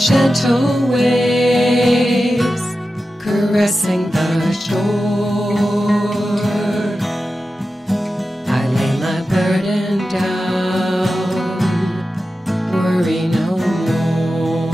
gentle waves caressing the shore. I lay my burden down, worry no more.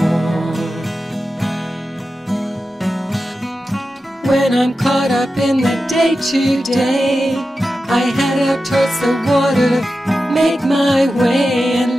When I'm caught up in the day to day, I head out towards the water, make my way and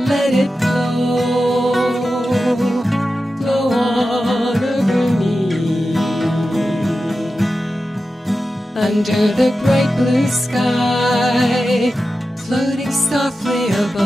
Under the bright blue sky, floating softly above.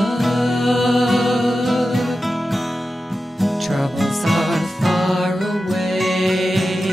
Troubles are far away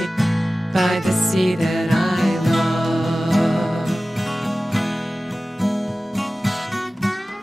by the sea that I love.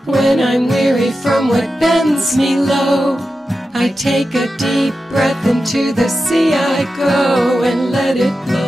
When I'm weary from what bends me low, I take a deep breath into the sea I go and let it blow,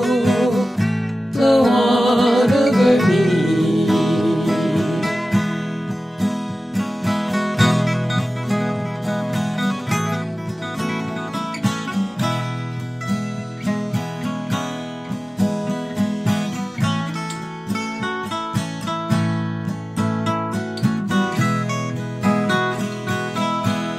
blow on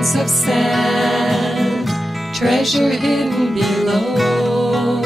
of sand, treasure hidden below.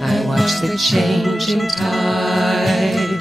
I watch the changing tide,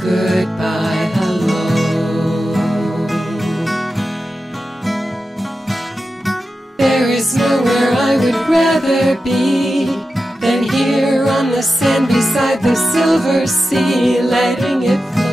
goodbye, hello. There is nowhere I would rather be than here on the sand beside the silver sea, letting it flow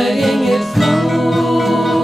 letting it flow,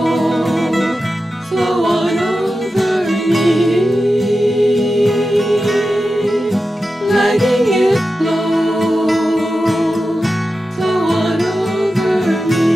flow on over me, letting it flow, flow on over me.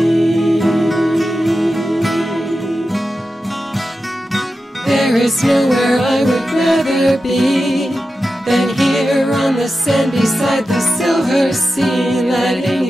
There is nowhere I would rather be than here on the sand beside the silver sea, letting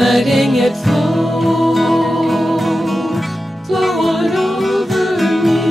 letting it flow, flow on over me,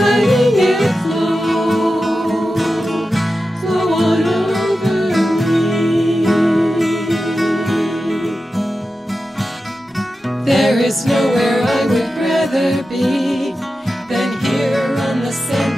letting it flow, flow on over me. There is nowhere I would rather be than here on the sand